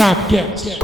Sapcast.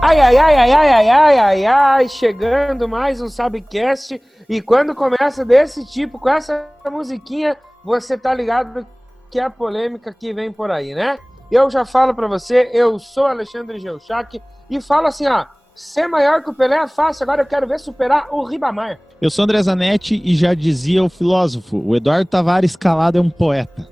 Ai, ai, ai, ai, ai, ai, ai, ai, ai, chegando mais um Sabcast. E quando começa desse tipo, com essa musiquinha, você tá ligado que é a polêmica que vem por aí, né? Eu já falo para você, eu sou Alexandre Geuchac e falo assim, ó, ser maior que o Pelé é fácil, agora eu quero ver superar o Ribamar. Eu sou André Zanetti e já dizia o filósofo, o Eduardo Tavares calado é um poeta.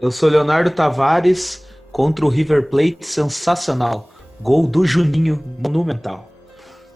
Eu sou Leonardo Tavares contra o River Plate, sensacional. Gol do Juninho, monumental.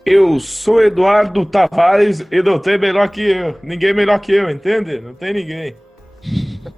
Eu sou Eduardo Tavares e não tem melhor que eu. Ninguém melhor que eu, entende? Não tem ninguém.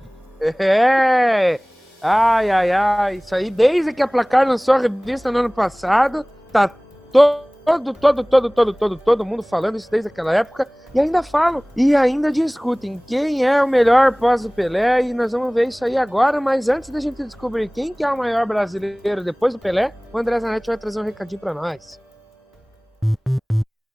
É! Ai, ai, ai, isso aí, desde que a Placar lançou a revista no ano passado, tá todo, todo, todo, todo, todo, todo mundo falando isso desde aquela época, e ainda falam, e ainda discutem quem é o melhor pós o Pelé, e nós vamos ver isso aí agora, mas antes da gente descobrir quem que é o maior brasileiro depois do Pelé, o André Zanetti vai trazer um recadinho para nós.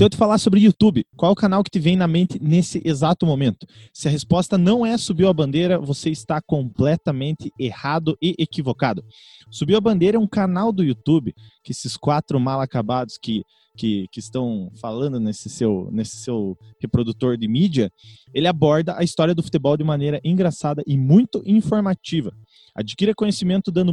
Se eu te falar sobre YouTube, qual o canal que te vem na mente nesse exato momento? Se a resposta não é Subiu a Bandeira, você está completamente errado e equivocado. Subiu a Bandeira é um canal do YouTube que esses quatro mal acabados que, que, que estão falando nesse seu, nesse seu reprodutor de mídia, ele aborda a história do futebol de maneira engraçada e muito informativa. Adquira conhecimento dando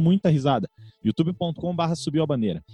muita risada. youtube.com.br subiu a bandeira.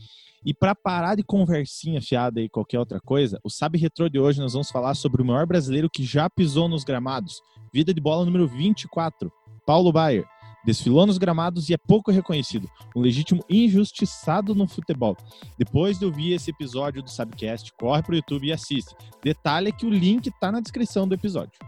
E para parar de conversinha fiada e qualquer outra coisa, o Sabe Retro de hoje nós vamos falar sobre o maior brasileiro que já pisou nos gramados. Vida de bola número 24, Paulo Baier. Desfilou nos gramados e é pouco reconhecido. Um legítimo injustiçado no futebol. Depois de ouvir esse episódio do Sabcast, corre pro YouTube e assiste. Detalhe é que o link tá na descrição do episódio.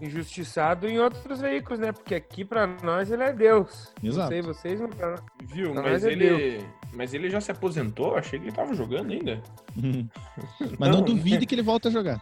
Injustiçado em outros veículos, né? Porque aqui para nós ele é Deus. Exato. Não sei vocês, mas pra... Viu? Pra Mas nós é ele, mas ele já se aposentou? Achei que ele tava jogando ainda. Mas não Não, duvide que ele volta a jogar.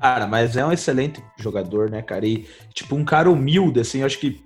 Cara, mas é um excelente jogador, né, cara? E, tipo, um cara humilde, assim, eu acho que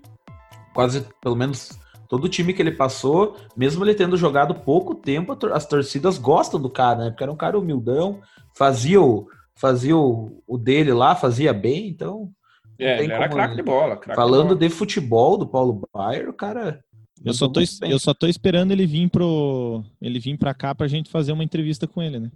quase, pelo menos, todo time que ele passou, mesmo ele tendo jogado pouco tempo, as torcidas gostam do cara, né? Porque era um cara humildão, fazia o, fazia o, o dele lá, fazia bem, então, É, ele era craque de bola. craque falando de bola. de futebol do Paulo Baier, o cara... Eu só, tô, eu só tô esperando ele vir pro. Ele vir pra cá pra gente fazer uma entrevista com ele, né?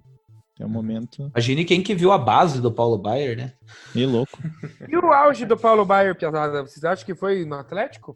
É um momento Imagine quem que viu a base do Paulo Baier, né? meio louco. E o auge do Paulo Baier, Piazada, vocês acham que foi no Atlético?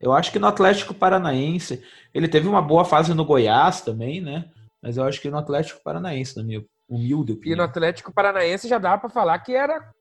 Eu acho que no Atlético Paranaense, ele teve uma boa fase no Goiás também, né? Mas eu acho que no Atlético Paranaense, na minha humilde E no opinião. Atlético Paranaense já dá pra falar que era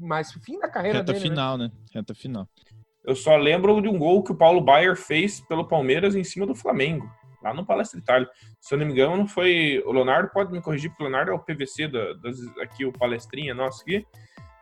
mais o fim da carreira Reta dele, né? final, né? Reta final. Eu só lembro de um gol que o Paulo Baier fez pelo Palmeiras em cima do Flamengo, lá no Palestra Itália. Se eu não me engano, não foi. O Leonardo pode me corrigir, porque o Leonardo é o PVC da, das, aqui, o palestrinha nosso aqui.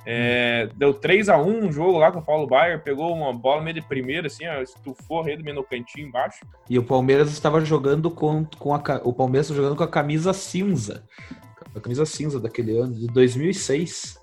É, deu 3 a 1 um jogo lá com o Paulo Baier, pegou uma bola meio de primeira, assim, ó, estufou a rede meio no cantinho embaixo. E o Palmeiras estava jogando com, com a, o Palmeiras jogando com a camisa cinza. A camisa cinza daquele ano, de 2006.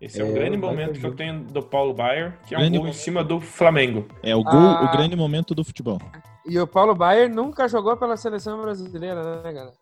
Esse é, um É, grande momento que eu tenho do Paulo Baier, que é um Grande gol em cima do Flamengo. É o gol, Ah. o grande momento do futebol. E o Paulo Baier nunca jogou pela seleção brasileira, né, galera?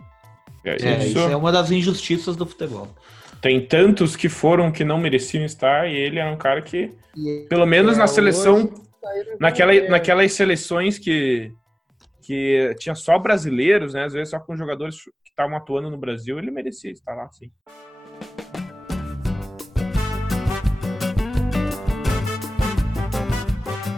É, É, isso, isso é uma das injustiças do futebol. Tem tantos que foram que não mereciam estar, e ele era um cara que, E pelo menos é, na seleção, saíram naquela, naquelas seleções que, que tinha só brasileiros, né? Às vezes só com jogadores que estavam atuando no Brasil, ele merecia estar lá, sim.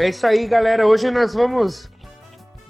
É isso aí, galera. Hoje nós vamos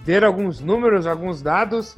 ver alguns números, alguns dados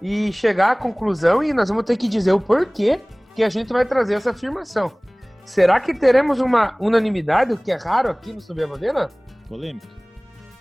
e chegar à conclusão e nós vamos ter que dizer o porquê que a gente vai trazer essa afirmação. Será que teremos uma unanimidade, o que é raro aqui no Subir a Bandeira? Polêmico.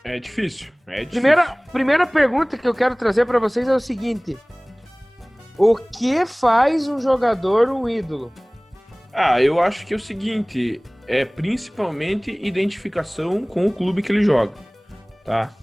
É difícil. É difícil. Primeira, primeira pergunta que eu quero trazer para vocês é o seguinte: O que faz um jogador um ídolo? Ah, eu acho que é o seguinte, é principalmente identificação com o clube que ele joga, tá?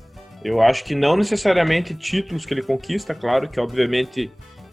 Eu acho que não necessariamente títulos que ele conquista, claro que obviamente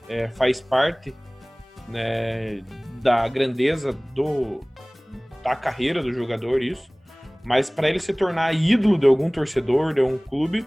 é, faz parte né, da grandeza do, da carreira do jogador isso, mas para ele se tornar ídolo de algum torcedor, de um clube,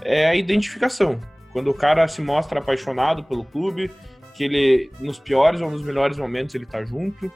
é a identificação. Quando o cara se mostra apaixonado pelo clube, que ele nos piores ou nos melhores momentos ele tá junto,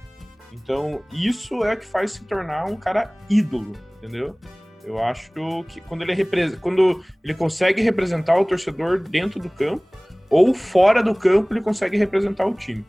Então, isso é o que faz se tornar um cara ídolo, entendeu? Eu acho que quando ele, representa, quando ele consegue representar o torcedor dentro do campo, ou fora do campo, ele consegue representar o time.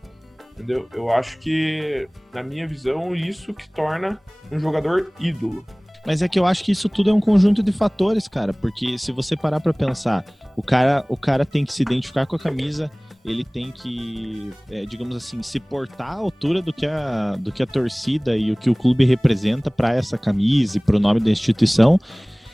Entendeu? Eu acho que, na minha visão, isso que torna um jogador ídolo. Mas é que eu acho que isso tudo é um conjunto de fatores, cara. Porque se você parar para pensar, o cara, o cara tem que se identificar com a camisa, ele tem que, é, digamos assim, se portar à altura do que a, do que a torcida e o que o clube representa para essa camisa e para o nome da instituição.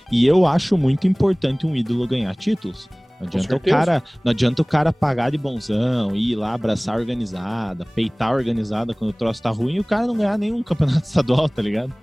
E eu acho muito importante um ídolo ganhar títulos. Não adianta, o cara, não adianta o cara pagar de bonzão, ir lá abraçar a organizada, peitar a organizada quando o troço tá ruim e o cara não ganhar nenhum campeonato estadual, tá ligado?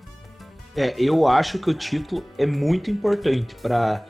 É, eu acho que o título é muito importante para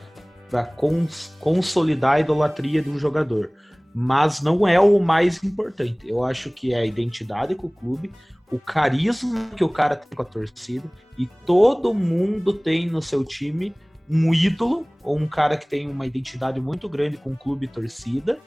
cons consolidar a idolatria do jogador mas não é o mais importante. Eu acho que é a identidade com o clube, o carisma que o cara tem com a torcida, e todo mundo tem no seu time um ídolo, ou um cara que tem uma identidade muito grande com o clube e torcida,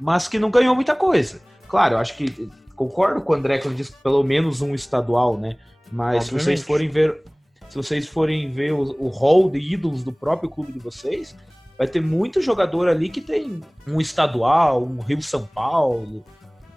mas que não ganhou muita coisa. Claro, eu acho que concordo com o André quando diz pelo menos um estadual, né? Mas Obviamente. se vocês forem ver, se vocês forem ver o, o hall de ídolos do próprio clube de vocês, vai ter muito jogador ali que tem um estadual, um Rio São Paulo,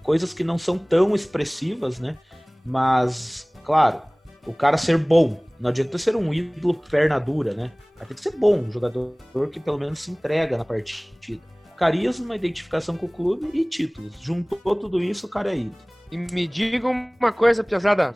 coisas que não são tão expressivas, né? Mas, claro, o cara ser bom. Não adianta ser um ídolo perna dura, né? Tem que ser bom, um jogador que pelo menos se entrega na partida. Carisma, identificação com o clube e títulos. Juntou tudo isso, o cara é ídolo. E me diga uma coisa, pesada.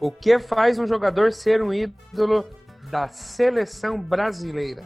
O que faz um jogador ser um ídolo da seleção brasileira?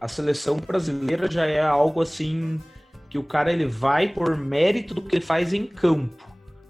A seleção brasileira já é algo assim que o cara ele vai por mérito do que ele faz em campo.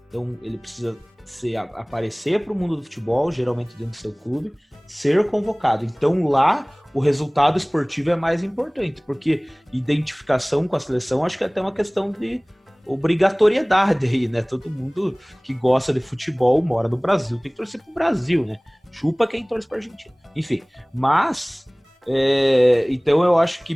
Então ele precisa ser, aparecer para o mundo do futebol, geralmente dentro do seu clube, ser convocado. Então lá o resultado esportivo é mais importante, porque identificação com a seleção acho que é até uma questão de obrigatoriedade aí, né? Todo mundo que gosta de futebol mora no Brasil, tem que torcer pro Brasil, né? Chupa quem torce pra Argentina. Enfim, mas é, então eu acho que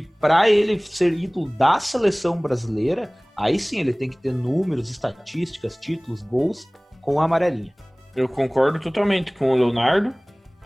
para ele ser ídolo da seleção brasileira, aí sim ele tem que ter números, estatísticas, títulos, gols com a amarelinha. Eu concordo totalmente com o Leonardo,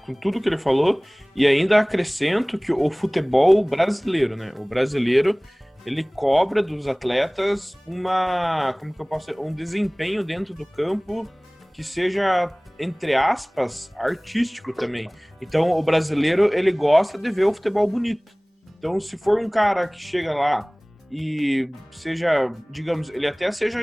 com tudo que ele falou, e ainda acrescento que o futebol brasileiro, né? O brasileiro ele cobra dos atletas uma, como que eu posso dizer, um desempenho dentro do campo que seja entre aspas, artístico também. Então, o brasileiro, ele gosta de ver o futebol bonito. Então, se for um cara que chega lá e seja, digamos, ele até seja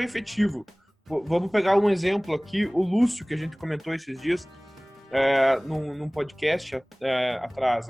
efetivo. Vamos pegar um exemplo aqui, o Lúcio, que a gente comentou esses dias é, num, num podcast é, atrás.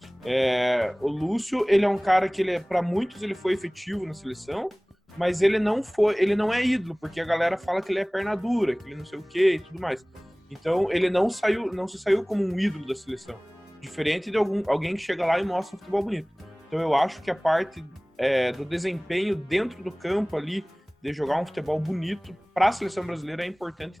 É, o Lúcio, ele é um cara que é, para muitos, ele foi efetivo na seleção, mas ele não foi, ele não é ídolo, porque a galera fala que ele é perna dura, que ele não sei o que e tudo mais. Então ele não saiu, não se saiu como um ídolo da seleção, diferente de algum, alguém que chega lá e mostra um futebol bonito. Então eu acho que a parte é, do desempenho dentro do campo ali de jogar um futebol bonito para a seleção brasileira é importante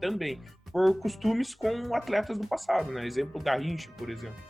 também, por costumes com atletas do passado, né? Exemplo Garrincha, por exemplo.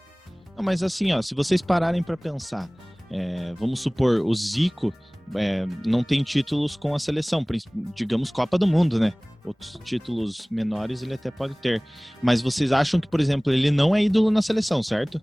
Não, mas assim, ó, se vocês pararem para pensar, é, vamos supor, o Zico é, não tem títulos com a seleção, digamos Copa do Mundo, né? Outros títulos menores ele até pode ter. Mas vocês acham que, por exemplo, ele não é ídolo na seleção, certo?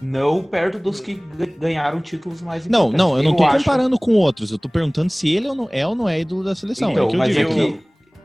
Não perto dos que ganharam títulos mais Não, não, eu não tô comparando com outros. Eu tô perguntando se ele é ou não é ídolo da seleção. Então, é mas é que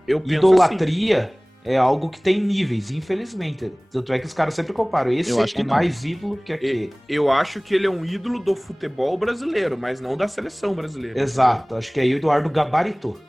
eu, idolatria assim é algo que tem níveis, infelizmente. Tanto é que os caras sempre comparam. Esse eu acho que é não. mais ídolo que aquele. Eu acho que ele é um ídolo do futebol brasileiro, mas não da seleção brasileira. Exato, acho que aí o Eduardo gabaritou.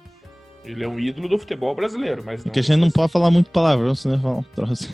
Ele é um ídolo do futebol brasileiro, mas Porque a gente não pode falar muito palavrão, senão falar um troço.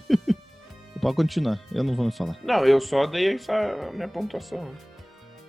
pode continuar, eu não vou me falar. Não, eu só dei essa minha pontuação.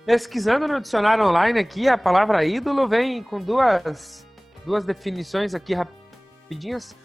Pesquisando no dicionário online aqui, a palavra ídolo vem com duas, duas definições aqui rapidinhas.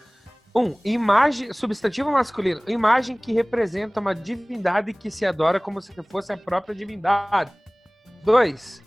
Um, imagem, substantivo masculino, imagem que representa uma divindade que se adora como se fosse a própria divindade. Dois,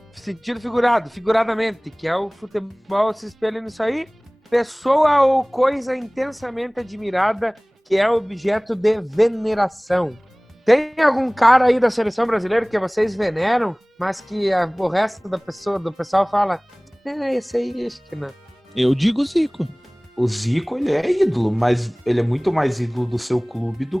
sentido figurado, figuradamente, que é o futebol se espelha nisso aí. Pessoa ou coisa intensamente admirada que é objeto de veneração. Tem algum cara aí da seleção brasileira que vocês veneram, mas que a, o resto da pessoa, do pessoal fala, é, esse aí acho que não. Eu digo Zico. O Zico, ele é ídolo, mas ele é muito mais ídolo do seu clube do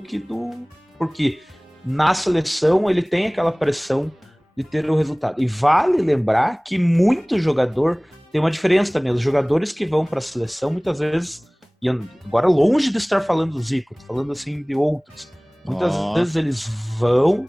que do. Porque na seleção ele tem aquela pressão de ter o resultado. E vale lembrar que muito jogador tem uma diferença também. Os jogadores que vão para a seleção, muitas vezes, e agora longe de estar falando do Zico, falando assim de outros. Muitas oh. vezes eles vão,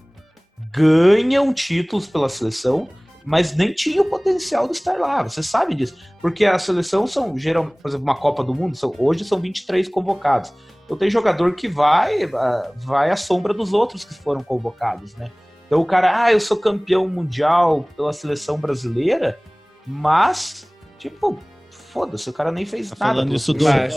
ganham títulos pela seleção, mas nem tinha o potencial de estar lá. Você sabe disso. Porque a seleção são, geralmente, por exemplo, uma Copa do Mundo, são, hoje são 23 convocados. Então tem jogador que vai, ah, vai à sombra dos outros que foram convocados, né? Então o cara, ah, eu sou campeão mundial pela seleção brasileira, mas, tipo, foda-se, o cara nem fez tá nada. Falando isso do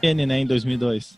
Ceni, né, em 2002.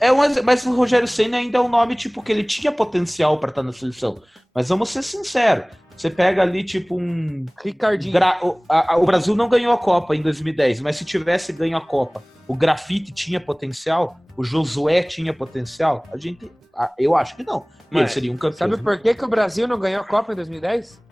É um, mas o Rogério Senna ainda é um nome tipo que ele tinha potencial para estar na seleção. Mas vamos ser sinceros, você pega ali, tipo, um. Ricardinho. Gra... O, a, o, Brasil não ganhou a Copa em 2010, mas se tivesse ganho a Copa, o Grafite tinha potencial, o Josué tinha potencial. A gente. Eu acho que não. Mas, ele seria um campeão. Sabe por que, que o Brasil não ganhou a Copa em 2010?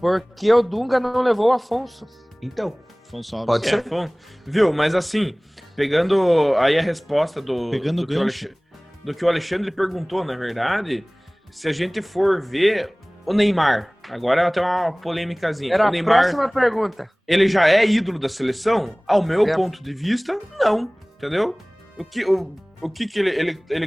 Porque o Dunga não levou o Afonso. Então. Afonso Pode ser. É, viu, mas assim, pegando aí a resposta do. Pegando do, que o do que o Alexandre perguntou, na verdade, se a gente for ver o Neymar, agora tem uma polêmicazinha. Era o Neymar, a próxima pergunta. Ele já é ídolo da seleção? Ao meu é. ponto de vista, não. Entendeu? O que, o, o que, que ele, ele, ele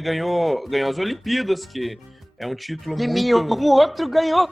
ganhou, ganhou as Olimpíadas, que é um título que muito... nenhum outro ganhou.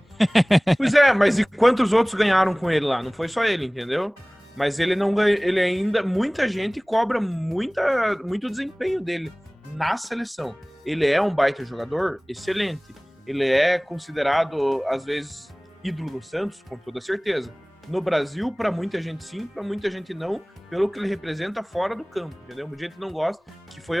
Pois é, mas e quantos outros ganharam com ele lá? Não foi só ele, entendeu? Mas ele não ele ainda muita gente cobra muita, muito desempenho dele na seleção. Ele é um baita jogador, excelente ele é considerado, às vezes, ídolo do Santos, com toda certeza. No Brasil, para muita gente sim, para muita gente não, pelo que ele representa fora do campo, entendeu? Muita gente não gosta, que foi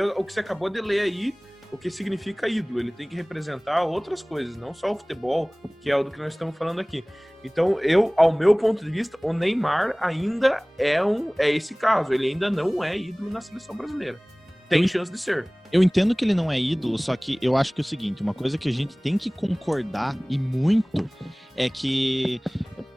o que você acabou de ler aí, o que significa ídolo. Ele tem que representar outras coisas, não só o futebol, que é o do que nós estamos falando aqui. Então, eu, ao meu ponto de vista, o Neymar ainda é um é esse caso. Ele ainda não é ídolo na seleção brasileira. Tem chance de ser. Eu entendo que ele não é ídolo, só que eu acho que é o seguinte, uma coisa que a gente tem que concordar e muito é que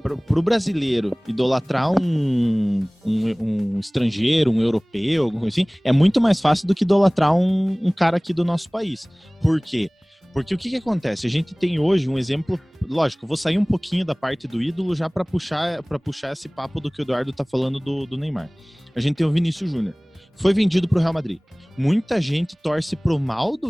pro, pro brasileiro idolatrar um, um, um, estrangeiro, um europeu, alguma coisa assim, é muito mais fácil do que idolatrar um, um cara aqui do nosso país. Por quê? Porque o que, que acontece? A gente tem hoje um exemplo, lógico, vou sair um pouquinho da parte do ídolo já para puxar para puxar esse papo do que o Eduardo tá falando do, do Neymar. A gente tem o Vinícius Júnior foi vendido para o Real Madrid. Muita gente torce pro mal do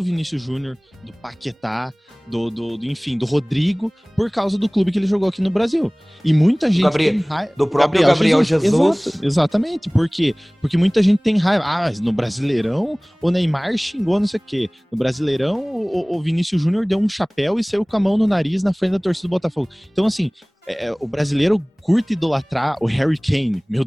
Vinícius Júnior, do Paquetá, do, do, do, enfim, do Rodrigo, por causa do clube que ele jogou aqui no Brasil. E muita gente Gabriel, tem raiva. Do próprio Gabriel, Gabriel Jesus. Jesus. exatamente. Por quê? Porque muita gente tem raiva. Ah, mas no Brasileirão o Neymar xingou não sei o quê. No Brasileirão o, o Vinícius Júnior deu um chapéu e saiu com a mão no nariz na frente da torcida do Botafogo. Então, assim, é, é, o brasileiro curte idolatrar o Harry Kane, meu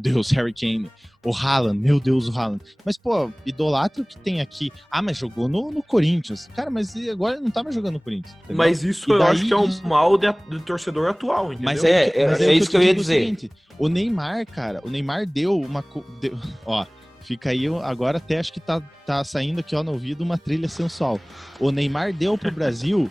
Deus, Harry Kane. O Haaland, meu Deus, o Haaland. Mas, pô, idolatra o que tem aqui. Ah, mas jogou no, no Corinthians. Cara, mas agora não tá mais jogando no Corinthians. Entendeu? Mas isso eu acho que é um mal do torcedor atual, entendeu? Mas é, é, mas é, é isso que eu, ia dizer. O, seguinte, o Neymar, cara, o Neymar deu uma. Deu, ó, Fica aí, agora até acho que tá, tá saindo aqui ó, no ouvido uma trilha sensual. O Neymar deu pro Brasil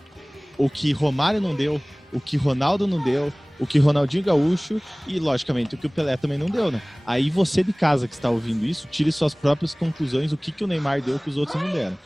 o que Romário não deu, o que Ronaldo não deu, o que Ronaldinho Gaúcho e, logicamente, o que o Pelé também não deu, né? Aí você de casa que está ouvindo isso, tire suas próprias conclusões, o que, que o Neymar deu que os outros não deram.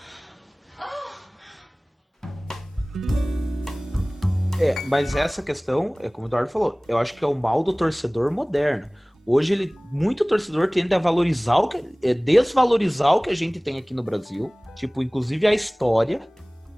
É, mas essa questão, é como o Eduardo falou, eu acho que é o mal do torcedor moderno. Hoje ele, muito torcedor tende a valorizar o que, é, desvalorizar o que a gente tem aqui no Brasil, tipo, inclusive a história,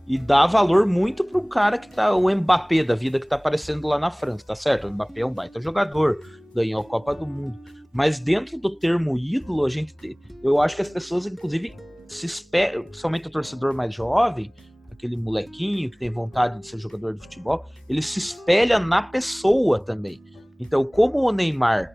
e dá valor muito para o cara que tá, o Mbappé da vida que tá aparecendo lá na França, tá certo? O Mbappé é um baita jogador, ganhou a Copa do Mundo. Mas dentro do termo ídolo, a gente eu acho que as pessoas, inclusive, se esperam, principalmente o torcedor mais jovem, aquele molequinho que tem vontade de ser jogador de futebol, ele se espelha na pessoa também. Então, como o Neymar,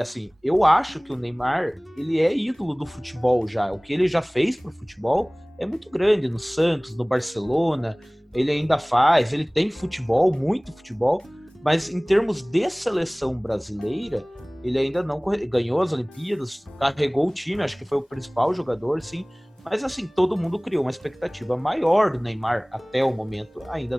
assim, eu acho que o Neymar, ele é ídolo do futebol já. O que ele já fez pro futebol é muito grande no Santos, no Barcelona, ele ainda faz, ele tem futebol, muito futebol, mas em termos de seleção brasileira, ele ainda não ganhou as Olimpíadas, carregou o time, acho que foi o principal jogador, sim. Mas assim, todo mundo criou uma expectativa maior do Neymar até o momento, ainda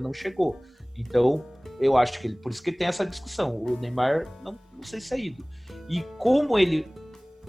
não chegou. Então, eu acho que ele, por isso que tem essa discussão. O Neymar não, não sei se é ido. E como ele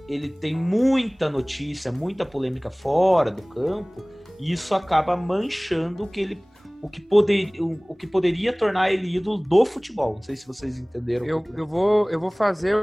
ele tem muita notícia, muita polêmica fora do campo, e isso acaba manchando o que ele o que, poder, o, o que poderia tornar ele ídolo do futebol. Não sei se vocês entenderam. Eu, eu, vou, eu vou fazer.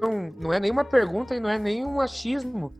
Um, não é nenhuma pergunta e não é nenhum achismo.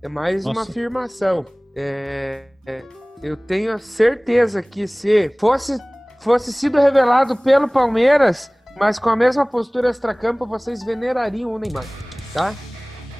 É mais Nossa. uma afirmação. É, é, eu tenho certeza que se fosse, fosse sido revelado pelo Palmeiras, mas com a mesma postura extracampo, vocês venerariam o Neymar, tá?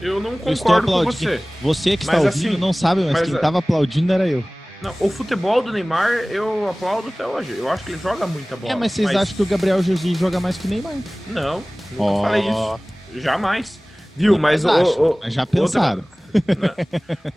Eu não concordo com você. Você que está ouvindo assim, não sabe, mas, mas quem estava aplaudindo era eu. Não, o futebol do Neymar eu aplaudo até hoje. Eu acho que ele joga muita bola. É, mas vocês mas... acham que o Gabriel Jesus joga mais que o Neymar? Não, nunca oh. falei isso. Jamais. Viu, mas, o, o, mas já pensaram. Outra,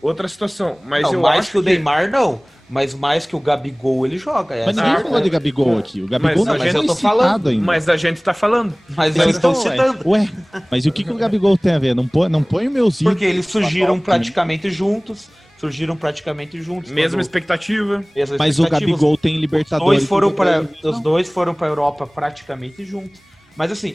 outra situação. Mas não, eu mais acho que o Neymar, não. Mas mais que o Gabigol, ele joga. Mas ninguém ah, falou de Gabigol aqui. O Gabigol mas não mas eu tô falando. Ainda. Mas a gente tá falando. Mas, eu estou citando. Ué, mas e o que, que o Gabigol tem a ver? Não põe, não põe o meu Porque eles surgiram praticamente juntos surgiram praticamente juntos. Mesma quando... expectativa. Mesma Mas o Gabigol tem Libertadores. Os dois foram para os dois foram para Europa praticamente juntos. Mas assim,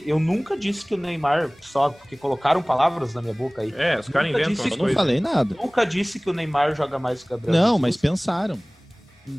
eu nunca disse que o Neymar só porque colocaram palavras na minha boca aí. É, os caras inventam. Disse, eu não falei nada. Nunca disse que o Neymar joga mais que o Gabriel. Não, mas pensaram.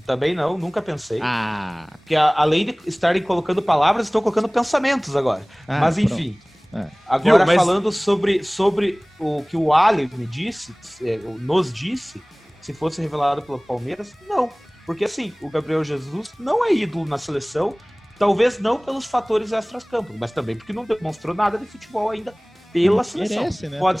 Também não, nunca pensei. Ah. Porque a, além de estarem colocando palavras, estão colocando pensamentos agora. Ah, mas enfim. É. Agora Viu, mas... falando sobre, sobre o que o Ali me disse, é, nos disse, se fosse revelado pelo Palmeiras, não. Porque assim, o Gabriel Jesus não é ídolo na seleção, talvez não pelos fatores extras-campo, mas também porque não demonstrou nada de futebol ainda pela não seleção. Merece, né? Pode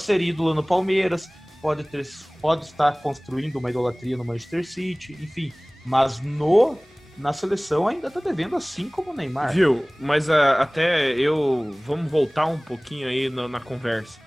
ser ídolo no Palmeiras, pode, ter, pode estar construindo uma idolatria no Manchester City, enfim. Mas no na seleção ainda tá devendo, assim como o Neymar. Viu? Mas uh, até eu. Vamos voltar um pouquinho aí na, na, conversa.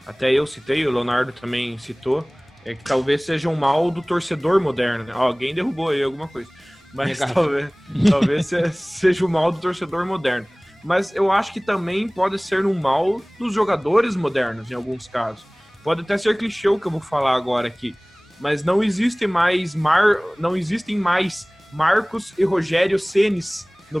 Até eu citei, o Leonardo também citou, é que talvez seja um mal do torcedor moderno. Né? alguém derrubou aí alguma coisa. Mas talvez, talvez seja o mal do torcedor moderno. Mas eu acho que também pode ser um mal dos jogadores modernos, em alguns casos. Pode até ser clichê o que eu vou falar agora aqui. Mas não existe mais mar, não existem mais Marcos e Rogério Senes no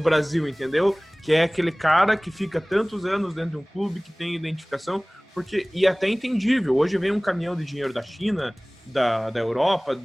Brasil, entendeu? Que é aquele cara que fica tantos anos dentro de um clube, que tem identificação, porque e até entendível. Hoje vem um caminhão de dinheiro da China, da, da Europa,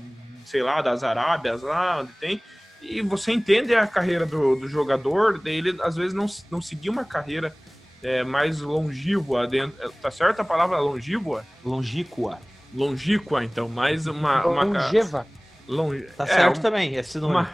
sei lá, das Arábias, lá onde tem, e você entende a carreira do, do jogador, dele às vezes não, não seguir uma carreira é, mais longínqua dentro. Tá certa a palavra longínqua? Longínqua. Longínqua, então, mais uma. Longeva. Uma, longe. Tá é, certo um, também, esse nome. Uma,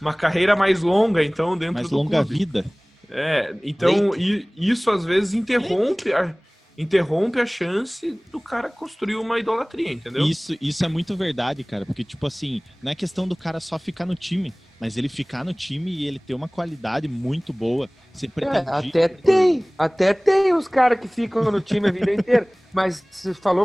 uma carreira mais longa, então, dentro mais do longa clube. vida. É, então e, isso às vezes interrompe a, interrompe a chance do cara construir uma idolatria, entendeu? Isso, isso é muito verdade, cara, porque tipo assim, não é questão do cara só ficar no time, mas ele ficar no time e ele ter uma qualidade muito boa. Você é, até tem, até tem os caras que ficam no time a vida inteira. Mas você falou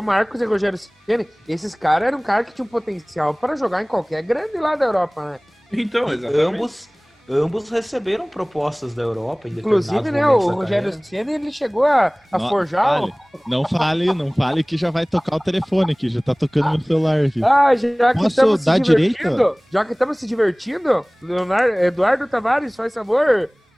Marcos e Rogério Ceni, esses caras eram um cara que tinham potencial para jogar em qualquer grande lá da Europa, né? Então, exatamente. Ambos, ambos receberam propostas da Europa. Inclusive, né, o Rogério Ceni ele chegou a, a não, forjar. Fale, o... Não fale, não fale que já vai tocar o telefone aqui, já tá tocando no celular aqui. Ah, já que estamos se divertindo, já que estamos se divertindo, Leonardo, Eduardo Tavares, faz favor,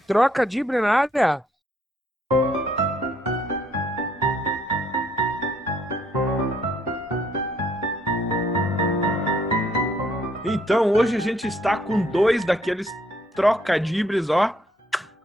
troca de na área. Então, hoje a gente está com dois daqueles trocadibres, ó,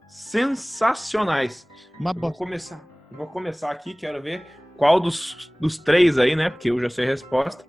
sensacionais. Uma vou começar, vou começar aqui, quero ver qual dos, dos três aí, né? Porque eu já sei a resposta,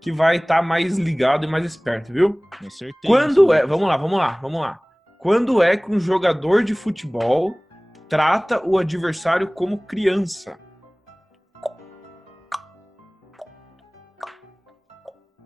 que vai estar tá mais ligado e mais esperto, viu? Com certeza. Quando é, vamos lá, vamos lá, vamos lá. Quando é que um jogador de futebol trata o adversário como criança?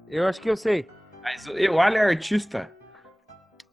Eu acho que eu sei. Mas o Ali é artista.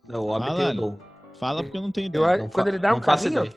Não, o homem tem dom. Fala porque eu não tenho ideia. Eu, quando ele dá um carrinho.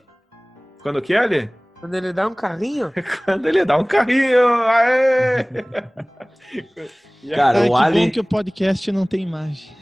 Quando o que, Ali? Quando ele dá um carrinho? quando ele dá um carrinho! Aê! Cara, Ai, o Ali. bom que o podcast não tem imagem.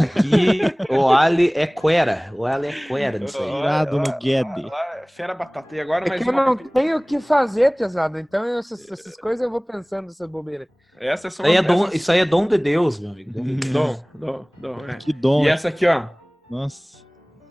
Aqui, o Ali é quera. O Ali é quera nisso aí. Irado no Guedes. Fera batata. E agora é mais que uma... eu não tenho o que fazer, pesado. Então essas, essas coisas eu vou pensando nessas bobeiras. Essa isso, aí é dom, isso aí é dom de Deus, meu amigo. Dom, dom, dom. É. Que dom. E essa aqui, ó. Nossa.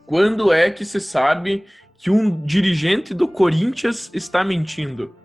Quando é que se sabe que um dirigente do Corinthians está mentindo?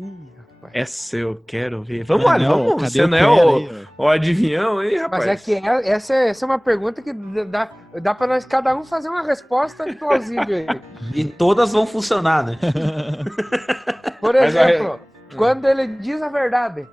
Ih, rapaz. Essa eu quero ver. Vamos lá, Anel, vamos. Você o não é o, aí, o adivinhão aí, rapaz? Mas é que é- essa, é- essa é uma pergunta que dá, dá pra nós cada um fazer uma resposta plausível aí. E todas vão funcionar, né? Por exemplo, quando ele diz a verdade.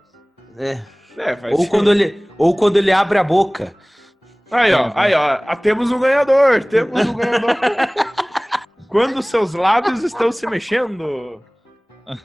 É. É, Ou, quando ele, ou quando ele abre a boca. Aí, ó, aí, ó. ah, Temos um ganhador. Temos um ganhador. Quando seus lábios estão se mexendo.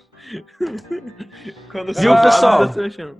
Quando Viu, pessoal? estão se mexendo.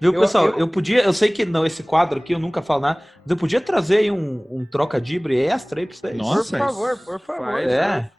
Viu, Eu- pessoal? Eu, eu- podia, eu sei que não, esse quadro aqui eu nunca falo nada, mas eu podia trazer aí um, um troca-dibre extra aí pra vocês. Nossa. Por favor, por favor. Faz, É.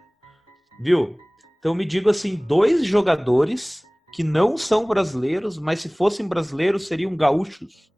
Viu? Então me diga assim, dois jogadores que não são brasileiros, mas se fossem brasileiros seriam gaúchos.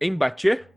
Embater?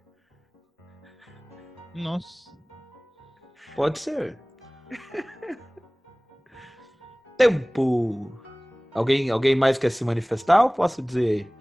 Nossa. Pode ser. Tempo. Alguém, alguém mais quer se manifestar ou posso dizer?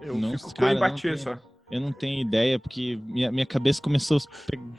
Eu Não, fico com cara, não tem. só. Eu não tenho ideia, porque minha, minha cabeça começou a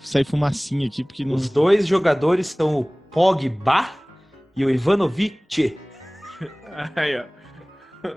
sair fumacinha aqui, porque não. Os dois jogadores são o Pogba e o Ivanovic. Aí, ó.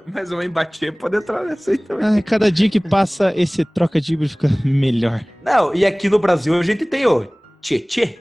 Mas o embater pode entrar nessa aí também. Ai, cada dia que passa, esse troca de fica melhor. Não, e aqui no Brasil a gente tem o Tchê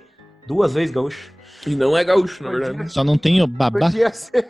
duas vezes gaúcho. E não é gaúcho, na Podia- verdade. Só não tem o babá. Podia ser.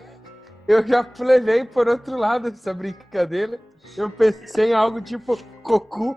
Eu já levei por outro lado essa brincadeira. Eu pensei em algo tipo cocu.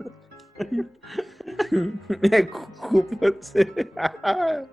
É culpa pode ser.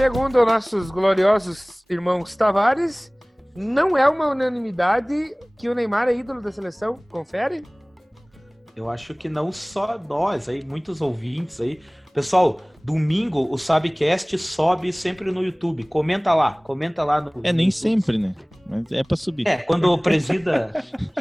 Segundo nossos gloriosos irmãos Tavares, não é uma unanimidade que o Neymar é ídolo da seleção. Confere? Eu acho que não só nós, aí muitos ouvintes aí. Pessoal, domingo o Sabcast sobe sempre no YouTube. Comenta lá, comenta lá no É, nem sempre, né? Mas é pra subir. É, quando o presida,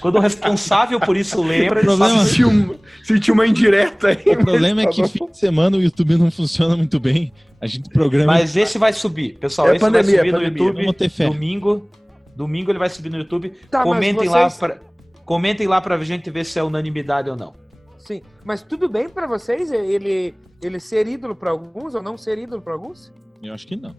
quando o responsável por isso lembra, ele problema- sabe- Senti, um, senti uma indireta aí. O problema é que fim de semana o YouTube não funciona muito bem. A gente programa. mas esse vai subir, pessoal, É esse pandemia, vai subir no pandemia. YouTube Vamos ter fé. domingo. Domingo ele vai subir no YouTube. Tá, comentem mas lá vocês- pra, comentem lá pra gente ver se é unanimidade ou não. Sim. Mas tudo bem pra vocês ele, ele ser ídolo pra alguns ou não ser ídolo pra alguns? Eu acho que não.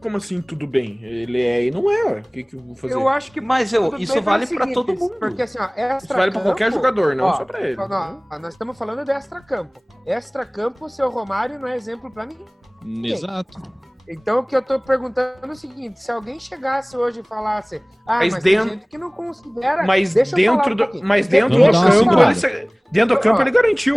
Como assim, tudo bem? Ele é e não é. O que, que eu vou fazer? Eu acho que Mas eu, isso vale seguinte, todo mundo. Porque assim, ó, Isso vale pra qualquer jogador, não Ó, só pra ele. Não, nós estamos falando de extracampo. Extracampo, seu Romário não é exemplo pra ninguém. Exato. Então, o que eu tô perguntando é o seguinte: se alguém chegasse hoje e falasse, ah, Mas mas, dentro- tem gente que não considera. Mas Deixa eu falar dentro um do, pouquinho. mas dentro do campo, ele, se- dentro do campo ele garantiu.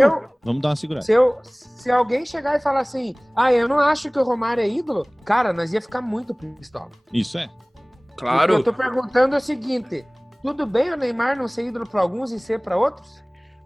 Eu, Vamos dar uma segurada. se, eu, se alguém chegar e falar assim, ah, eu não acho que o Romário é ídolo, cara, nós ia ficar muito pistola. Isso é. O que Claro. eu tô perguntando é o seguinte: tudo bem o Neymar não ser ídolo pra alguns e ser pra outros?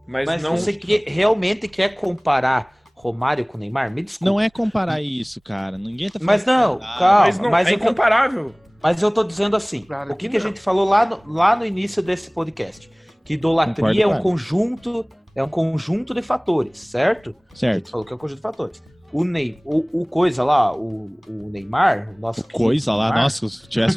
Mas, Mas não. você que, realmente quer comparar Romário com Neymar? Me desculpa. Não é comparar isso, cara. Ninguém tá falando. Mas não, calma. Mas não, mas é eu incomparável. Mas eu tô dizendo assim, Claro o que, que que a gente falou lá no, lá no início desse podcast? Que idolatria Concordo, é um cara. conjunto, é um conjunto de fatores, certo? A gente Certo. falou que é um conjunto de fatores. O, Ney, o, o coisa lá, o, o Neymar, o nosso Coisa lá, Neymar, nossa, se estivesse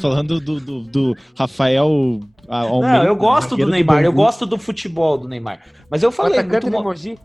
falando do, do, do Rafael Almeida. Não, eu gosto do Neymar, eu Bangu. gosto do futebol do Neymar. Mas eu O falei, atacante muito, de mo- Mogi.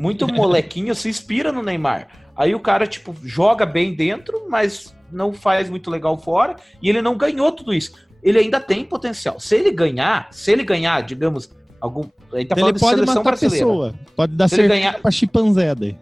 Muito molequinho se inspira no Neymar. Aí o cara, tipo, joga bem dentro, mas não faz muito legal fora. E ele não ganhou tudo isso. Ele ainda tem potencial. Se ele ganhar, se ele ganhar, digamos, algum. Gente tá Ele falando de pode seleção matar brasileira. pessoa. Pode dar Se ele certeza ganhar- pra chimpanzé daí.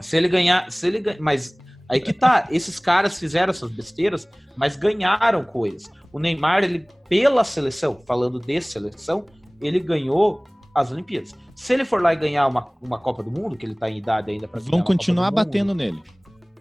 Se ele ganhar, se ele mas aí que tá, esses caras fizeram essas besteiras, mas ganharam coisas. O Neymar, ele pela seleção, falando de seleção, ele ganhou as Olimpíadas. Se ele for lá e ganhar uma, uma Copa do Mundo, que ele tá em idade ainda para Vão continuar batendo nele.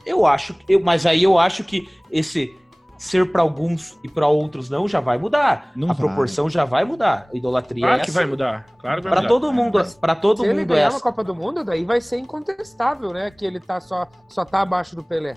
Eu acho, eu, mas aí eu acho que esse ser para alguns e para outros não já vai mudar. Não a vai. proporção já vai mudar. A idolatria Claro é que vai assim. mudar. Claro que vai Para mudar. todo mundo, para todo Se ele mundo é ganhar essa. uma Copa do Mundo, daí vai ser incontestável, né? Que ele tá só, só tá abaixo do Pelé.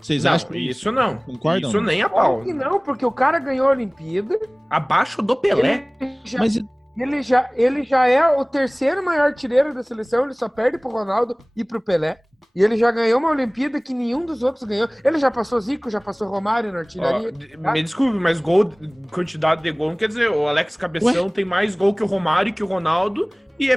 Vocês Não, acham isso não. Concordam? Isso nem a pau. Claro que não, porque o cara ganhou a Olimpíada. Abaixo do Pelé. Ele já, Mas ele, já, ele já é o terceiro maior artilheiro da seleção, ele só perde pro Ronaldo e pro Pelé. E ele já ganhou uma Olimpíada que nenhum dos outros ganhou. Ele já passou Zico, já passou Romário na artilharia. d- me desculpe, mas gol, quantidade de gol não quer dizer. O Alex Cabeção tem mais gol que o Romário e que o Ronaldo e é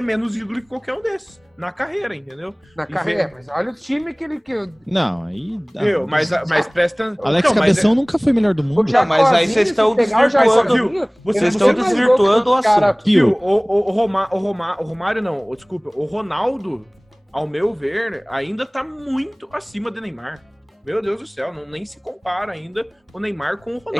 menos ídolo que qualquer um desses. Na carreira, entendeu? na e carreira. vem- Mas olha o time que ele. Que, Não, aí. dá. Viu? Mas, mas presta. Alex Não, mas é- Cabeção nunca foi melhor do mundo. Já- mas aí vocês estão desvirtuando. Vocês estão desvirtuando o cara- assunto. Viu, Viu? o, o, o, Roma, o, Roma, o Romário não, o- desculpa, o Ronaldo, ao meu ver, ainda tá muito acima de Neymar. Meu Deus do céu, não, nem se compara ainda o Neymar com o É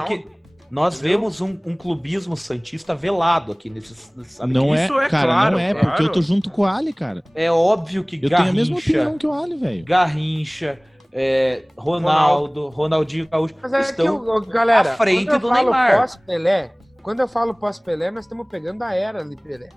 Ronaldo. que nós Entendeu? vemos um, um clubismo santista velado aqui nesses. sabe? Não é, Isso é cara, claro, não é, claro. porque eu tô junto com o Ali, cara. É óbvio que Eu tenho a mesma Garrincha, opinião que o Ali, velho. Garrincha, é, Ronaldo, Ronaldinho Gaúcho Mas é estão o- galera, à frente quando eu do falo Neymar. pós-Pelé, quando eu falo pós-Pelé, nós estamos pegando a era ali, Pelé.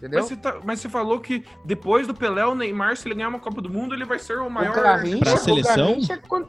Entendeu? Mas você, tá- mas você falou que depois do Pelé, o Neymar, se ele ganhar uma Copa do Mundo, ele vai ser o maior. O Garrincha, Pra o seleção? Garrincha, quando-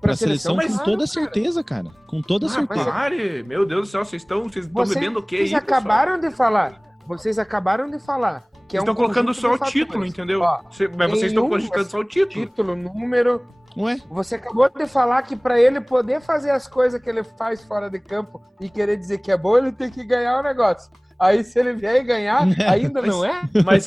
Pra seleção, com claro, toda cara. certeza, cara. Com toda Ah, certeza. Pare, meu Deus do céu, vocês estão vocês estão Vocês, bebendo o quê vocês aí, pessoal? acabaram de falar. Vocês acabaram de falar. Que é Vocês um estão colocando só o título, fatores. entendeu? Ó, Cê- mas vocês estão mas- só o título. título, número. Ué? Você acabou de falar que para ele poder fazer as coisas que ele faz fora de campo e querer dizer que é bom, ele tem que ganhar o negócio. Aí se ele vier e ganhar, ainda não é? Mas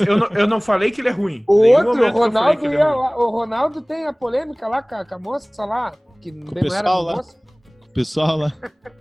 eu não, eu não falei que ele é ruim. O Nenhum outro, o Ronaldo, é ia- ruim. o Ronaldo tem a polêmica lá com a, com a moça lá, que não era pessoal lá. moça. O pessoal lá.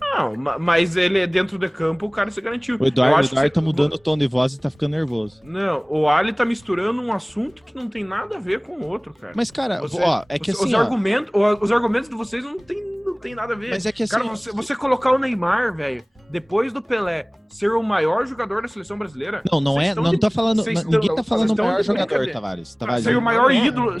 Não, ma- mas ele é dentro de campo, o cara se garantiu. O Eduardo, o Eduardo tá mudando o tom de voz e tá ficando nervoso. Não, o Ali tá misturando um assunto que não tem nada a ver com o outro, cara. Mas, cara, Você- ó, é que os, assim. os, ó, argumentos, os argumentos de vocês não tem, não tem nada a ver. mas é que assim. Cara, você, você colocar o Neymar, velho, depois do Pelé, ser o maior jogador da seleção brasileira. Não, não é. Não de- tá falando. não- ninguém tá falando o maior jogador. Tavares. Tavares ser o maior é, ídolo, ele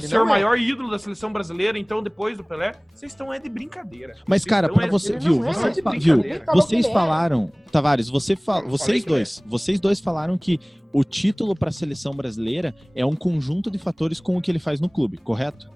ser o é. maior ídolo da seleção brasileira, então depois do Pelé, vocês estão é de brincadeira. Mas, Vocês cara, pra é- você, viu? é Vocês, viu? Vocês é. falaram, Tavares, você fa- vocês é. dois, vocês dois falaram que o título pra seleção brasileira é um conjunto de fatores com o que ele faz no clube, correto?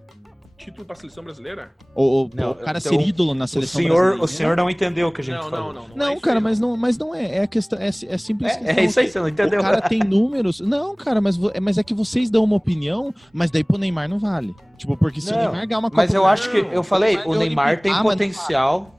Título pra seleção brasileira? Ou, ou Não, o cara então, ser ídolo na O seleção senhor, brasileira? o senhor não entendeu o que a gente Não, falou. não, não. Não, é cara, mas não, mas não é. É, a questão, é, é simples. É, questão é isso aí, você não entendeu. O cara tem números. Não, cara, mas, é- mas é que vocês dão uma opinião, mas daí pro Neymar não vale. Tipo, porque se o Não, Neymar ganhar uma Copa Mas eu acho que, Não, eu falei, o Neymar tem Ah, mas não potencial.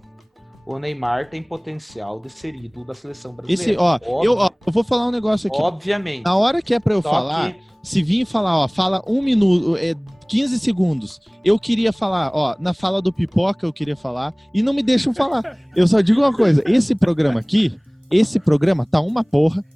O Neymar tem potencial de ser ídolo da seleção brasileira. Esse, ó, Óbvio- eu, ó, eu vou falar um negócio aqui. Obviamente. Na hora que é pra eu Só falar, que- se vir falar, ó, fala um minuto, é, 15 segundos. Eu queria falar, ó, na fala do pipoca eu queria falar, e não me deixam falar. Eu só digo uma coisa: esse programa aqui, esse programa tá uma porra.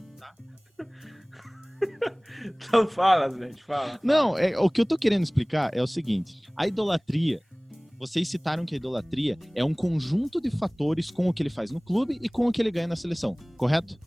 Então fala, gente, fala. Não, é, o que eu tô querendo explicar é o seguinte: a idolatria. Vocês citaram que a idolatria é um conjunto de fatores com o que ele faz no clube e com o que ele ganha na seleção, correto?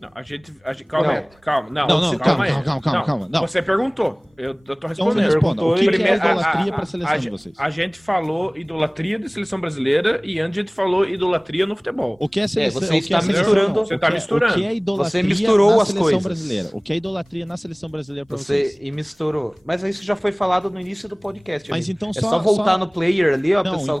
Não, a gente, a gente- calma, aí, Correto. calma, não, Não, não, calma, calma, aí. calma, calma, calma, calma, não. Você perguntou, eu, eu tô Então respondendo. responda. O que, que é Primeiro, a- idolatria a- pra a- seleção a, de gente- vocês? A gente falou idolatria da seleção brasileira e antes a gente falou idolatria no futebol. O que é seleção? você que está é seleção- misturando- não, você o tá que é- misturando. O que é idolatria Você misturou na as seleção coisas. brasileira? O que é idolatria na seleção brasileira pra vocês? Você e misturou. Mas isso já foi falado no início do podcast. Mas amigo. então é só, só voltar só- no player ali, ó, Não, pessoal que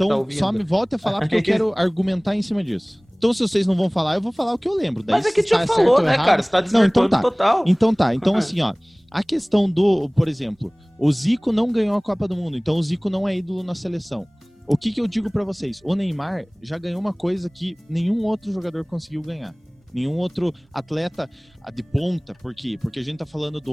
tá então ouvindo. só me volte a falar porque eu quero argumentar em cima disso. Então se vocês não vão falar, eu vou falar o que eu lembro. Daí, Mas é que já tá falou, né, errado- cara? Você tá então desvirtuando tá. total. Então tá, então assim, ó, a questão do, por exemplo, o Zico não ganhou a Copa do Mundo, então o Zico não é ídolo na seleção. O que que eu digo pra vocês? O Neymar já ganhou uma coisa que nenhum outro jogador conseguiu ganhar. Nenhum outro atleta de ponta, por quê? Porque a gente tá falando do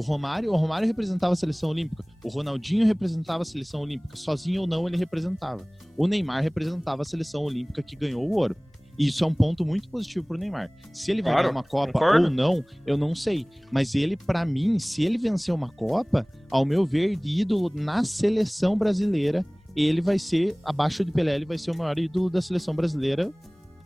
Romário, o Romário representava a seleção olímpica, o Ronaldinho representava a seleção olímpica, sozinho ou não ele representava. O Neymar representava a seleção olímpica que ganhou o ouro. E isso é um ponto muito positivo pro Neymar. Se ele vai Claro, ganhar uma Copa concordo. ou não, eu não sei. Mas ele, pra mim, se ele vencer uma Copa, ao meu ver, de ídolo na seleção brasileira, ele vai ser, abaixo de Pelé, ele vai ser o maior ídolo da seleção brasileira,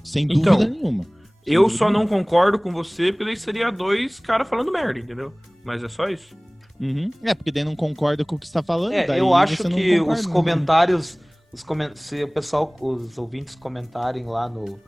sem Então, dúvida nenhuma. Sem Eu dúvida só não nenhuma. concordo com você, porque daí seria dois caras falando merda, entendeu? Mas é só isso. Uhum. É, porque daí não concorda com o que você tá falando. É, daí eu acho não que concorda, os né? comentários, os comen- se o pessoal, os ouvintes comentarem lá no,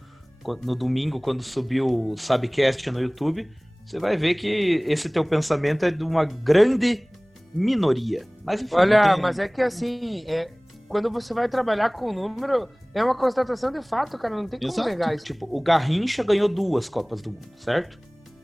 no domingo, quando subiu o Sabcast no YouTube, você vai ver que esse teu pensamento é de uma grande minoria. Mas enfim, Olha, tem- mas é que assim, é, quando você vai trabalhar com número, é uma constatação de fato, cara. Não tem como Exato. negar isso. tipo, o Garrincha ganhou duas Copas do Mundo, certo?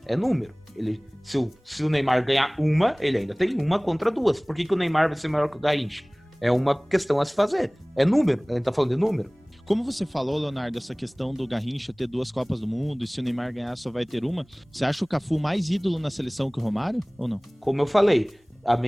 É número. Ele Se o, se o Neymar ganhar uma, ele ainda tem uma contra duas. Por que, que o Neymar vai ser maior que o Garrincha? É uma questão a se fazer. É número. A gente tá falando de número. Como você falou, Leonardo, essa questão do Garrincha ter duas Copas do Mundo e se o Neymar ganhar só vai ter uma, você acha o Cafu mais ídolo na seleção que o Romário ou não? Como eu falei,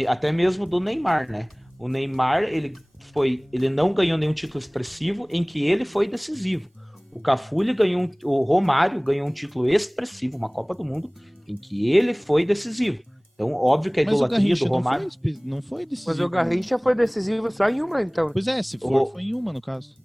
até mesmo do Neymar, né? O Neymar, ele foi, ele não ganhou nenhum título expressivo em que ele foi decisivo. O Cafu ele ganhou um, o Romário ganhou um título expressivo, uma Copa do Mundo, em que ele foi decisivo. Então, óbvio que a idolatria do Romário. Não foi, não foi decisivo. Mas o Garrincha foi decisivo só em uma, então. Pois é, se for, o... foi em uma, no caso.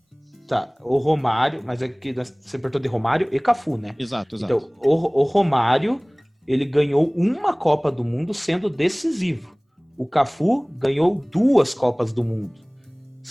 Tá, o Romário, mas é que você apertou de Romário e Cafu, né? Exato, exato. Então, o, o Romário, ele ganhou uma Copa do Mundo sendo decisivo. O Cafu ganhou duas Copas do Mundo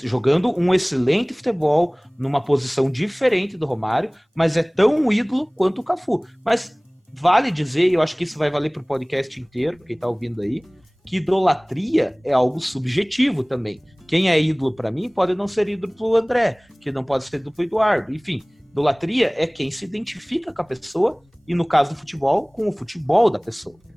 jogando um excelente futebol numa posição diferente do Romário, mas é tão um ídolo quanto o Cafu. Mas vale dizer, e eu acho que isso vai valer para o podcast inteiro, quem está ouvindo aí, que idolatria é algo subjetivo também. Quem é ídolo para mim pode não ser ídolo para o André, que não pode ser ídolo para o Eduardo. Enfim, idolatria é quem se identifica com a pessoa e no caso do futebol, com o futebol da pessoa.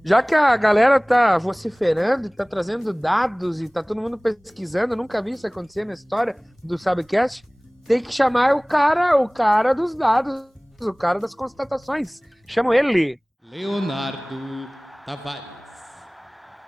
Já que a galera tá vociferando e tá trazendo dados e tá todo mundo pesquisando, nunca vi isso acontecer na história do Sabcast, tem que chamar o cara, o cara dos dados, o cara das constatações. Chamo ele. Leonardo Tavares.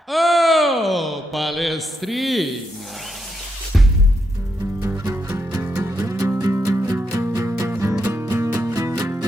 Ô, oh, palestrinha!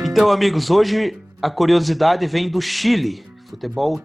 Então, amigos, hoje a curiosidade vem do Chile, futebol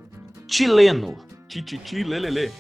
chileno. Tititi, lelele.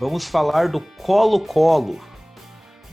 Vamos falar do Colo-Colo.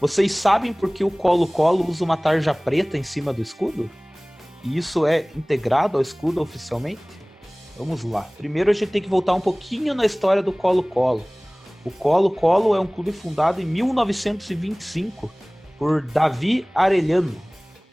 Vocês sabem por que o Colo-Colo usa uma tarja preta em cima do escudo? E isso é integrado ao escudo oficialmente? Vamos lá. Primeiro a gente tem que voltar um pouquinho na história do Colo-Colo. O Colo-Colo é um clube fundado em 1925 por Davi Arellano.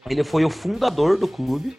Ele foi o fundador do clube.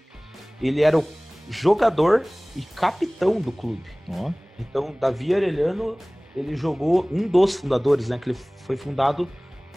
Ele era o jogador e capitão do clube. Oh. Então, Davi Arellano, ele jogou um dos fundadores, né? Que ele foi fundado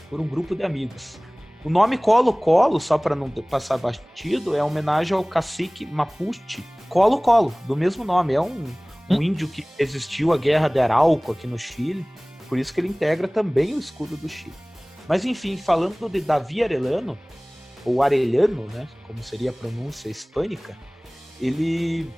por um grupo de amigos. O nome Colo-Colo, só para não passar batido, é homenagem ao cacique Mapuche Colo-Colo, do mesmo nome. É um, um hum? índio que existiu a Guerra de Arauco aqui no Chile, por isso que ele integra também o escudo do Chile. Mas enfim, falando de Davi Arellano, ou Arellano, né, como seria a pronúncia hispânica, ele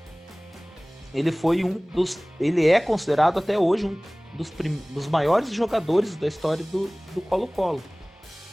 ele foi um dos ele é considerado até hoje um dos, prim, dos maiores jogadores da história do Colo-Colo.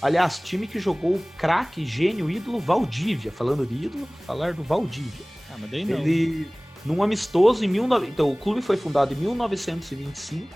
Aliás, time que jogou o craque, gênio, ídolo Valdívia. Falando de ídolo, falar do Valdívia. Ah, mas daí não. Ele, num amistoso em 19... Então, o clube foi fundado em 1925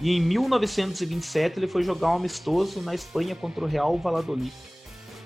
e em 1927 ele foi jogar um amistoso na Espanha contra o Real Valladolid.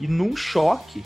E num choque,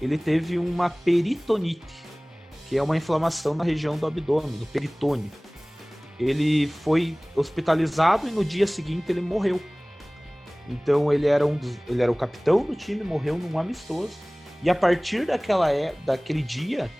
ele teve uma peritonite que é uma inflamação na região do abdômen, do peritônio. Ele foi hospitalizado e no dia seguinte ele morreu. Então ele era um dos, ele era o capitão do time, morreu num amistoso. E a partir daquela é, daquele dia,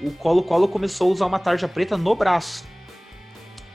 o Colo-Colo começou a usar uma tarja preta no braço.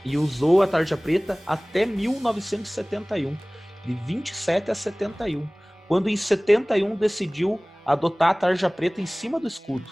E usou a tarja preta até 1971, de 27 a 71, quando em 71 decidiu adotar a tarja preta em cima do escudo.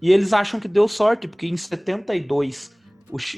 E eles acham que deu sorte, porque em 72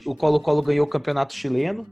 o Colo-Colo ganhou o campeonato chileno,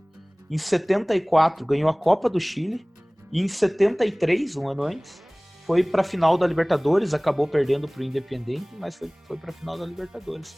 em 74 ganhou a Copa do Chile, e em 73, um ano antes, foi para a final da Libertadores, acabou perdendo para o Independente, mas foi, foi para a final da Libertadores.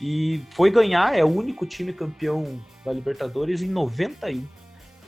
E foi ganhar, é o único time campeão da Libertadores em 91.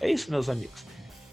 É isso, meus amigos.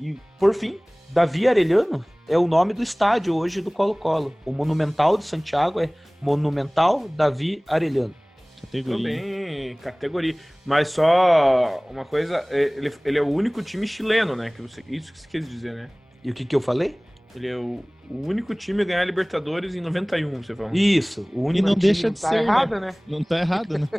E por fim, Davi Arellano é o nome do estádio hoje do Colo-Colo. O Monumental de Santiago é Monumental Davi Arellano. Categoria. Também, categoria. Mas só uma coisa, é, ele, ele é o único time chileno, né? Que você, isso que você quis dizer, né? E o que, que eu falei? Ele é o, o único time a ganhar a Libertadores em 91, você falou. Isso, o único. E não deixa de tá ser errado, né? né? Não tá errado, né?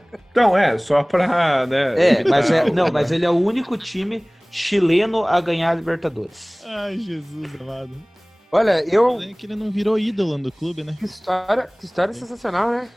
então, é, só pra. Né, é, mas é, não, mas ele é o único time chileno a ganhar a Libertadores. Ai, Jesus amado. Olha, eu. É que ele não virou ídolo do clube, né? Que história, que história é. sensacional, né?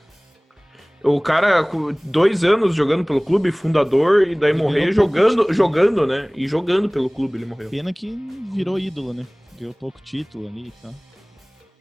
O cara com dois anos jogando pelo clube, fundador, e daí ele morrer jogando, título. jogando, né? E jogando pelo clube ele morreu. Pena que virou ídolo, né? Deu pouco título ali e tal.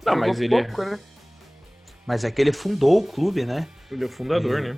Não, mas ele. É pouco, é... né? Mas é que ele fundou o clube, né? Ele é o fundador, né?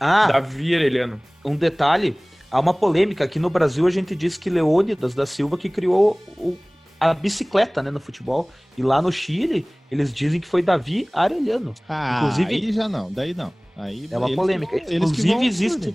Ah, Davi Arellano. um detalhe. Há uma polêmica. Aqui no Brasil a gente diz que Leônidas da Silva que criou o- a bicicleta né, no futebol. E lá no Chile, eles dizem que foi Davi Arellano. Ah, Inclusive- aí já não, daí não. Aí, É uma polêmica. vão- Inclusive existe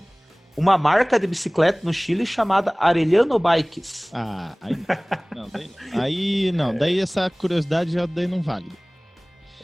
uma marca de bicicleta no Chile chamada Arellano Bikes. Ah, aí não. Não, daí não. Aí não, daí essa curiosidade já daí não vale.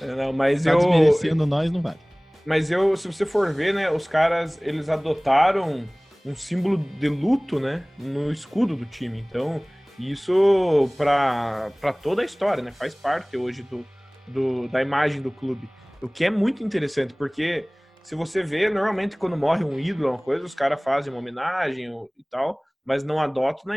Não, mas Tá eu, desmerecendo nós, não vale. Mas eu, se você for ver, né, os caras, eles adotaram um símbolo de luto, né, no escudo do time. Então, isso para toda a história, né, faz parte hoje do, do, da imagem do clube. O que é muito interessante, porque se você vê, normalmente quando morre um ídolo, uma coisa, os caras fazem uma homenagem e tal, mas não adotam na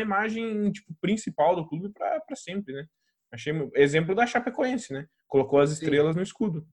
imagem tipo, principal do clube para sempre, né. Achei exemplo da Chapecoense, né? Colocou as Sim. estrelas no escudo.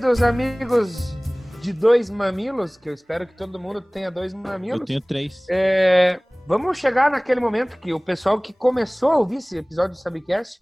Queridos amigos de dois mamilos, que eu espero que todo mundo tenha dois Eu mamilos. tenho três. É, vamos chegar naquele momento que o pessoal que começou a ouvir esse episódio do Subcast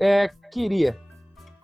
é, queria.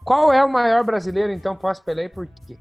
Qual é o maior brasileiro, então, pós-Pelé e por quê?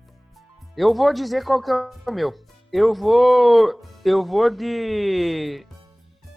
Eu vou dizer qual que é o meu. Eu vou, eu vou de,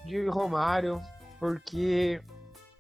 de Romário, porque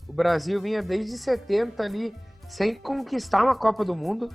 o Brasil vinha desde 70 ali sem conquistar uma Copa do Mundo.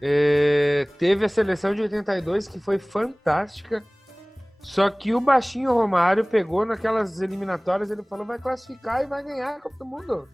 É, teve a seleção de 82 que foi fantástica. Só que o baixinho Romário pegou naquelas eliminatórias, ele falou vai classificar e vai ganhar a Copa do Mundo.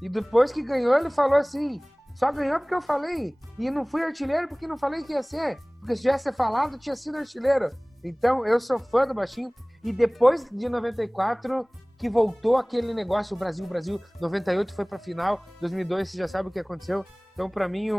E depois que ganhou, ele falou assim: só ganhou porque eu falei. E não fui artilheiro porque não falei que ia ser. Porque se tivesse falado, tinha sido artilheiro. Então eu sou fã do baixinho. E depois de 94, que voltou aquele negócio, Brasil, Brasil, 98 foi pra final, 2002 você já sabe o que aconteceu. Então, para mim, o,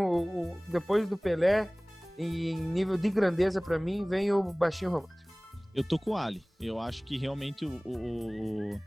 o- depois do Pelé, em nível de grandeza, para mim, vem o baixinho Romário. Eu tô com o Ali. Eu acho que realmente o- o-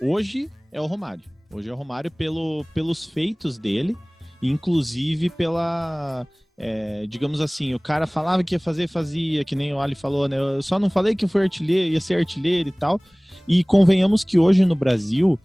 hoje é o Romário. Hoje é o Romário pelo, pelos feitos dele, inclusive pela. é, digamos assim, o cara falava que ia fazer, fazia, que nem o Ali falou, né? Eu só não falei que foi artilheiro, ia ser artilheiro e tal. E convenhamos que hoje no Brasil,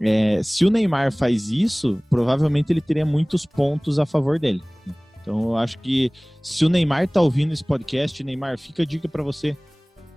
é, se o Neymar faz isso, provavelmente ele teria muitos pontos a favor dele. né? Então eu acho que se o Neymar tá ouvindo esse podcast, Neymar, fica a dica para você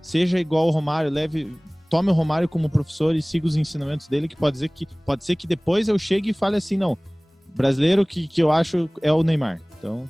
seja igual o Romário, leve, tome o Romário como professor e siga os ensinamentos dele, que pode ser que pode ser que depois eu chegue e fale assim, não, brasileiro que, que eu acho é o Neymar. Então,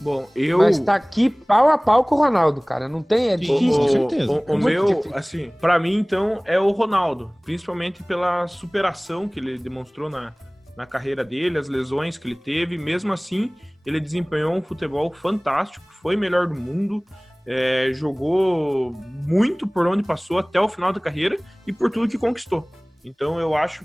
Bom, eu. Mas tá aqui pau a pau com o Ronaldo, cara. Não tem, é Sim, difícil. com certeza. O, o É muito meu, difícil. assim, pra mim, então, é o Ronaldo. Principalmente pela superação que ele demonstrou na, na carreira dele, as lesões que ele teve. Mesmo assim, ele desempenhou um futebol fantástico, foi melhor do mundo, é, jogou muito por onde passou até o final da carreira e por tudo que conquistou. Então, eu acho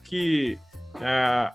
que, é,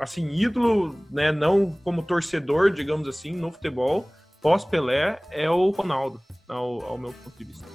assim, ídolo, né, não como torcedor, digamos assim, no futebol, pós-Pelé, é o Ronaldo, ao, ao meu ponto de vista.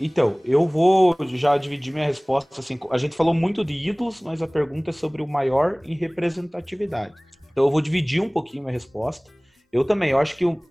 Então, eu vou já dividir minha resposta. Assim, a gente falou muito de ídolos, mas a pergunta é sobre o maior em representatividade. Então, eu vou dividir um pouquinho minha resposta. Eu também, eu acho que o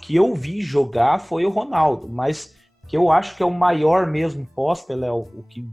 que eu vi jogar foi o Ronaldo, mas que eu acho que é o maior mesmo pós-Pelé, o, que,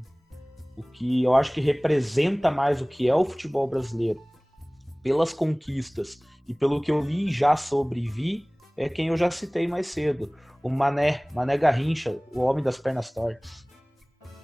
o que eu acho que representa mais o que é o futebol brasileiro, pelas conquistas e pelo que eu li já sobre vi, é quem eu já citei mais cedo o Mané, Mané Garrincha, o homem das pernas tortas.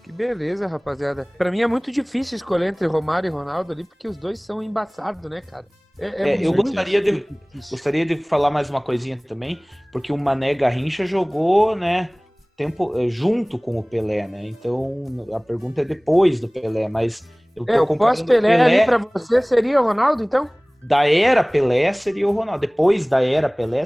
Que beleza, rapaziada. Pra mim é muito difícil escolher entre Romário e Ronaldo ali, porque os dois são embaçados, né, cara? É, É, eu muito gostaria de-. Gostaria de falar mais uma coisinha também, porque o Mané Garrincha jogou, né, tempo eh, junto com o Pelé, né? Então a pergunta é depois do Pelé, mas eu É, pós-Pelé ali pra você seria o Ronaldo, então? da era Pelé seria o Ronaldo. Depois da era Pelé,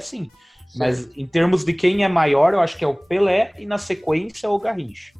sim. Mas em termos de quem é maior, eu acho que é o Pelé e na sequência o Garrincha.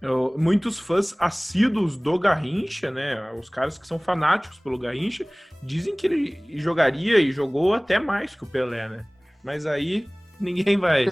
Eu- muitos fãs assíduos do Garrincha, né? Os caras que são fanáticos pelo Garrincha, dizem que ele jogaria e jogou até mais que o Pelé, né? Mas aí ninguém vai.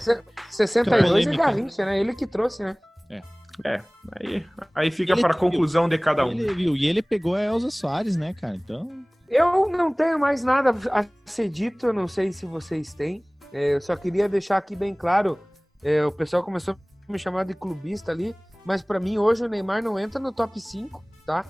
62 é polêmica. Garrincha, né? Ele que trouxe, né? É, aí, aí fica para a conclusão de cada um. ele, viu, e ele pegou a Elza Soares, né, cara? Então, Eu não tenho mais nada a ser dito, eu não sei se vocês têm. É, eu só queria deixar aqui bem claro, é, o pessoal começou a me chamar de clubista ali, mas pra mim hoje o Neymar não entra no top 5, tá?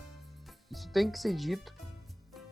Isso tem que ser dito.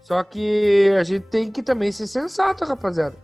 Só que a gente tem que também ser sensato, rapaziada.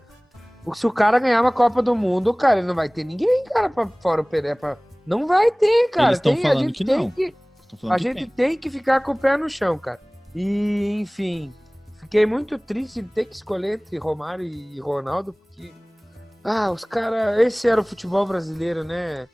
Porque se o cara ganhar uma Copa do Mundo, cara, ele não vai ter ninguém, cara, pra fora o Pelé. Pra... Não vai ter, cara. Eles tão Tem- a falando gente que tem não. que falando a que gente tem. tem que ficar com o pé no chão, cara. E, enfim, fiquei muito triste de ter que escolher entre Romário e Ronaldo, porque. Ah, os caras. Esse era o futebol brasileiro, né?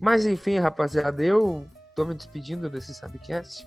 Mas, enfim, rapaziada, eu tô me despedindo desse Sabcast.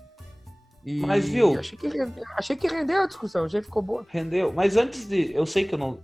E Mas, viu? Achei que, rende- achei que rendeu a discussão, já ficou boa. Rendeu. Mas antes de. Eu sei que eu não.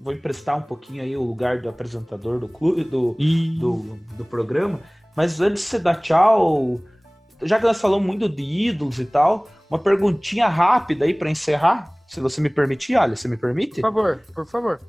Vou emprestar um pouquinho aí o lugar do apresentador do clube, do, E... do, do programa. Mas antes de você dar tchau, já que nós falamos muito de ídolos e tal, uma perguntinha rápida aí pra encerrar, se você me permitir, olha, você me permite? Por favor, por favor.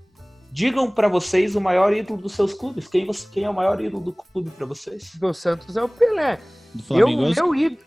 Digam pra vocês o maior ídolo dos seus clubes. Quem, você, quem é o maior ídolo do clube pra vocês? Do Santos é o Pelé. Do Eu, o meu ídolo,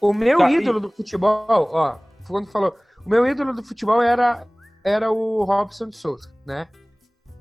o meu Tá, e- ídolo do futebol, ó, quando falou, o meu ídolo do futebol era, era o Robson de Souza, né?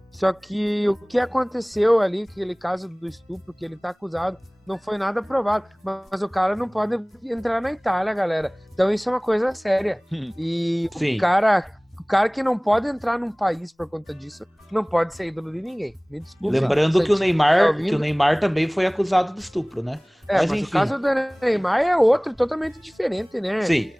Só que o que aconteceu ali, aquele caso do estupro que ele tá acusado, não foi nada provado. Mas o cara não pode entrar na Itália, galera. Então isso é uma coisa séria. Hum. E Sim. o cara, o cara que não pode entrar num país por conta disso, não pode ser ídolo de ninguém. Me desculpa. Lembrando que o Neymar, tá ouvindo. que o Neymar também foi acusado de estupro, né? É, Mas mas, enfim. o caso do Neymar é outro, totalmente diferente, né? Sim,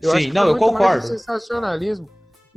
Eu sim, não, eu concordo. sensacionalismo.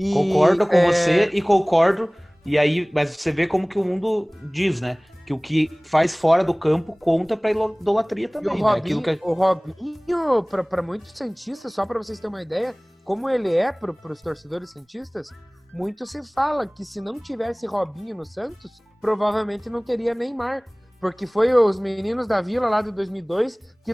E, Concordo com é, você e concordo. E aí, mas você vê como que o mundo diz, né? Que o que faz fora do campo conta pra idolatria E o também. né? Robinho, que o Robinho para muitos cientistas, só para vocês terem uma ideia, como ele é para os torcedores cientistas, muito se fala que se não tivesse Robinho no Santos, provavelmente não teria Neymar. Porque foi os meninos da Vila lá de 2002 que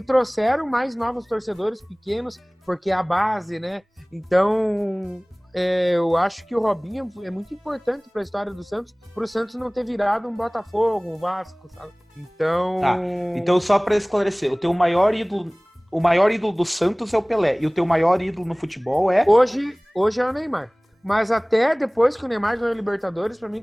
trouxeram mais novos torcedores pequenos, porque é a base, né? Então, é, eu acho que o Robinho é muito importante para a história do Santos, para o Santos não ter virado um Botafogo, um Vasco, sabe? Então, Tá, Então, só pra esclarecer, o teu maior ídolo, o maior ídolo do Santos é o Pelé. E o teu maior ídolo no futebol é. Hoje, hoje é o Neymar. Mas até depois que o Neymar ganhou a Libertadores, pra mim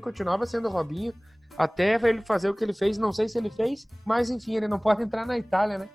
continuava sendo o Robinho. Até ele fazer o que ele fez, não sei se ele fez, mas enfim, ele não pode entrar na Itália, né?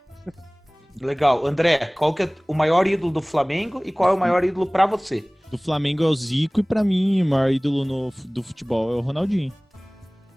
Legal. André, qual que é o maior ídolo do Flamengo e qual é o maior ídolo pra você? Do Flamengo é o Zico e pra mim o maior ídolo no, do futebol é o Ronaldinho.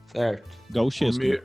Certo. O Gauchesco. meu,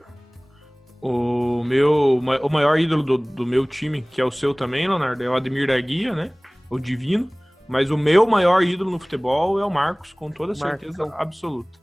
o meu o maior ídolo do, do meu time, que é o seu também, Leonardo, é o Ademir da Guia, né? O Divino. Mas o meu maior ídolo no futebol é o Marcos, com toda certeza Marcão. absoluta.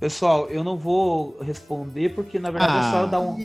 Pessoal, eu não vou responder porque na verdade é só eu dar um.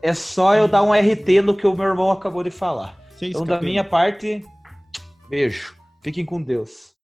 É só eu dar um RT no que o meu irmão acabou de falar. Seis Então, da minha parte, beijo. Fiquem com Deus.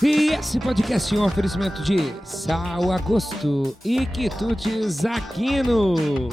E esse podcast é um oferecimento de Sal Agosto e Quitutes Aquino.